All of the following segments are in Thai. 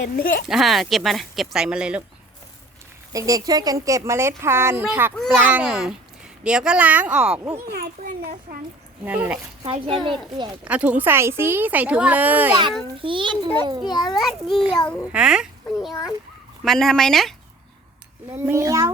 เห็นไหมอ่าเก็บมานะเก็บใส่มาเลยลูก เด็กๆช่วยกันเก็บเมล็ดพันธุ์ผักปลัง เดี๋ยวก็ล้างออกลูกนี่ไงเพื่อนแล้วฉันนั่นแหละ ใช้ใช้เล็กเปียกเอาถุงใส่สิใส่ถุงเลย พีดเลยเดียวเดียวฮะ มันย้อนมันทำไมนะ เลี้ยว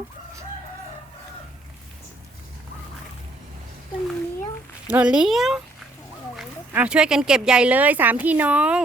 มันเลี้ยว โดนเลี้ยวเอาช่วยกันเก็บใหญ่เลยสามพี่น้อง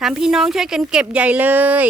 สามพี่น้องช่วยกันเก็บใหญ่เลย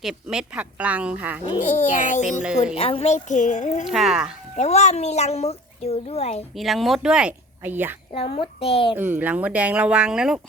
เก็บเม็ดผักปลังค่ะนี่แก่เต็มเลคุณยเอาไม่ถึงค่ะ แต่ว่ามีรังมุกอยู่ด้วย มีรังมดด้วยอ้ยะรังมุดแดงเออรังมดแดงระวังนะลูก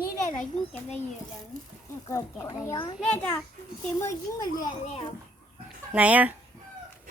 นี่ได้เหรอยิ่งเก็บได้เยอะแล้วก็เก็บได้เยอะแม่จ้ะสีมือยิ่งมันเลือนแล้วไหนอะ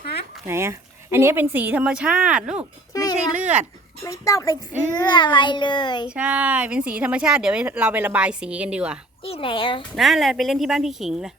ฮะไหนอะอันนี้เป็นสีธรรมชาติลูกใช่ไม่ใช่แล้วเลือด ไม่ต้องไปซื้ออะไรเลยใช่ เป็นสีธรรมชาติเดี๋ยวเราไประบายสีกันดีกว่า ที่ไหนอะ นั่นแหละไปเล่นที่บ้านพี่ขิงนะ